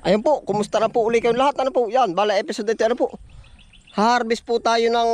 Ayun po, kumusta na po uli kayong lahat? Ano po? Yan, bala episode ito. Ano po? Harvest po tayo ng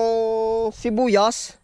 sibuyas.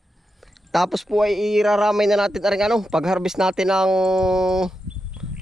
Tapos po ay iraramay na natin ang ano, pag-harvest natin ng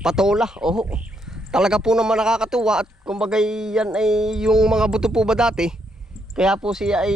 patola. Oh, talaga po naman nakakatuwa at kumbaga yan ay yung mga buto po ba dati. Kaya po siya ay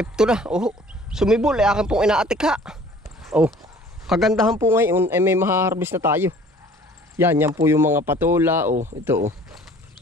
epto na. Oh, sumibol ay akin pong inaatik ha. Oh, kagandahan po ngayon ay may maharvest na tayo. Yan, yan po yung mga patola. Oh, ito oh.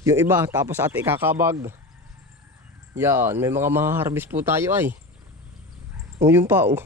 Yung iba, tapos ate ikakabag. Yan, may mga maharvest po tayo ay. Oh, yun pa oh.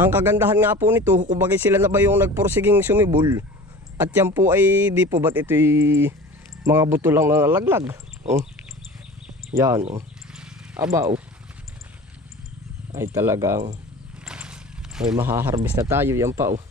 Ang kagandahan nga po nito, kumbaga sila na ba yung nagporsiging sumibol. At yan po ay di po ba't ito'y mga buto lang na nalaglag. Oh. Yan oh. Aba oh. Ay talagang may mahaharvest na tayo. Yan pa oh.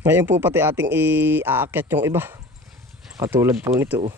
Ngayon po pati ating iaakyat yung iba. Katulad po nito oh.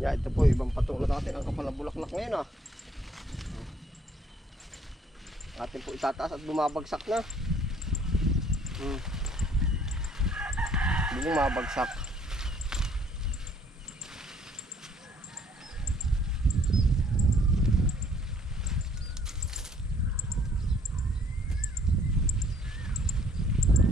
Yeah, ito po ibang patulo natin ang kapal na bulaklak ngayon ah. Atin po itataas at bumabagsak na. Hmm. Bumabagsak.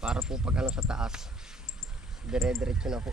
Para po pag ano sa taas, dire-diretso na po.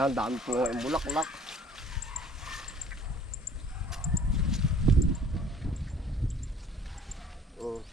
Yan, dami po yung bulaklak. Oh.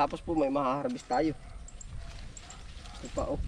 Tapos po may mahaharvest tayo. Ito pa oh.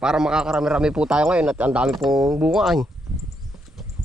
Para makakarami-rami po tayo ngayon at ang dami pong bunga ay.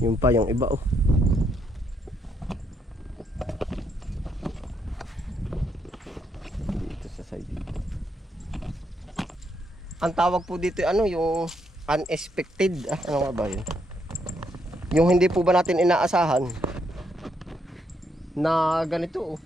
Yun pa yung iba oh. Dito sa side. Ang tawag po dito ano yung unexpected. Ah, ano nga ba yun? Yung hindi po ba natin inaasahan na ganito oh.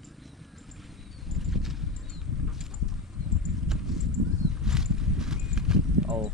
Oh.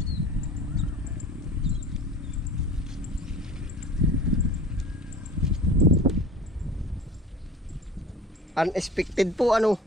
Unexpected po ano.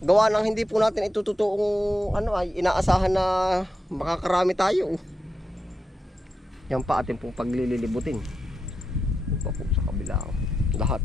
Gawa ng hindi po natin itututuong ano ay inaasahan na makakarami tayo. oh. Yan pa atin pong paglililibutin. Yan pa po sa kabila. oh. Lahat.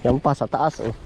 Yan pa sa taas oh.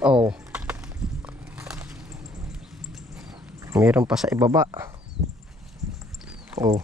Oh. Meron pa sa ibaba. Oh.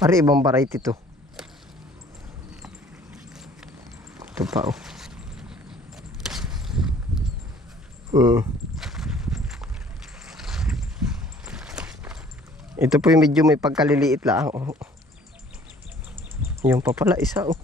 Pare ibang variety to. Ito pa oh. Hmm. Ito po yung medyo may pagkaliliit lang. Oh. Yung pa pala isa oh.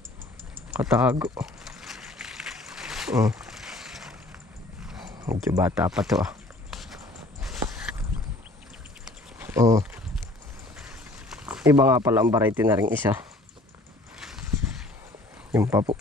Katago. Hmm. Medyo bata pa to ah. Oh. Iba nga pala ang variety na rin isa. Yung pa po.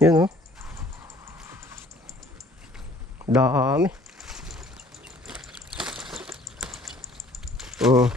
Yun oh. Dami. Oh.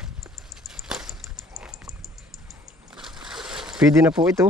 Pwede na po ito.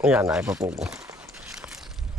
Ayan, ay pa po po.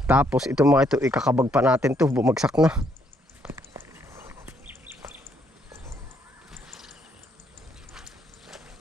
Tapos ito mga ito, ikakabag pa natin to, bumagsak na.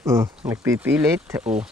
Mm, nagpipilit. Oh.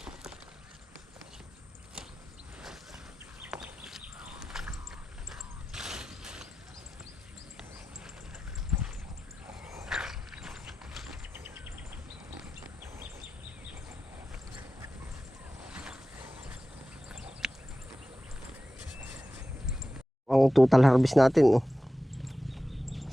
Total harvest natin. Oh.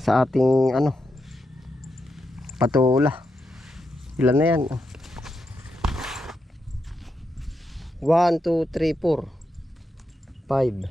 Sa ating ano, patola. Ilan na yan? Oh. 1, 2, 3, 4, 5,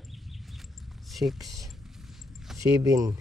6, 7,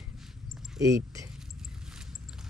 8,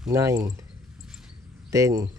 9, 10,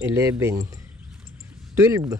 11, 12.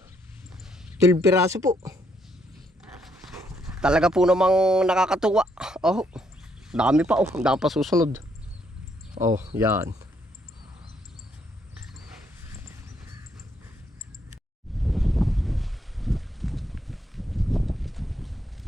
12 piraso po. Talaga po namang nakakatuwa. Oh, dami pa oh. Dami pa susunod. Oh, yan.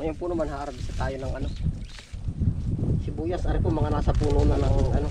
Ngayon po naman haarabis tayo ng ano. Sibuyas, ari po mga nasa puno na ng ano.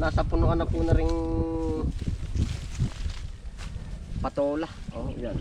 Nasa punuan na po na ring patola. Oh, yan.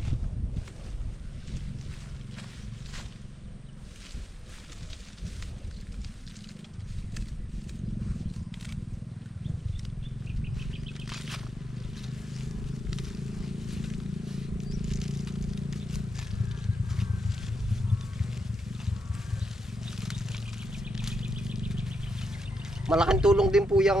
Malaking tulong din po yung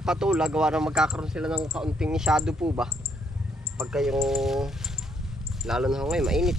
patola gawa na magkakaroon sila ng kaunting shadow po ba? Pagka yung lalo na ngayon mainit.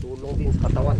Tulong din sa katawan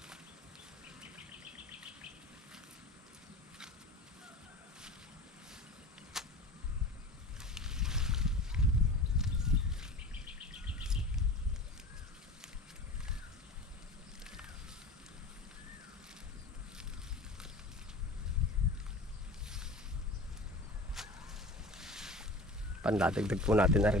pandadagdag po natin na rin.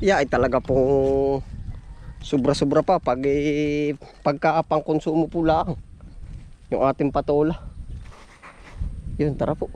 Yeah, ay talaga pong sobra-sobra pa pag eh, pagkaapang konsumo po lang yung ating patola. Yun, tara po.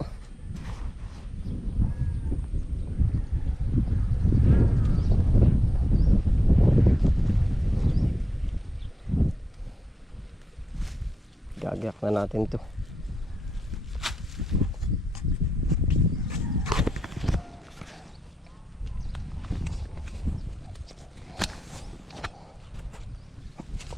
Gagayak na natin to.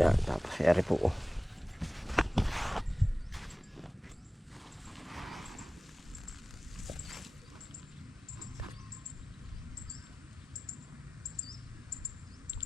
Yan, tapos eri po. oh.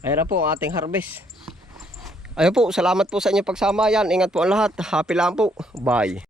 Ayan po ang ating harvest. Ayun po, salamat po sa inyong pagsama yan. Ingat po ang lahat. Happy lang po. Bye.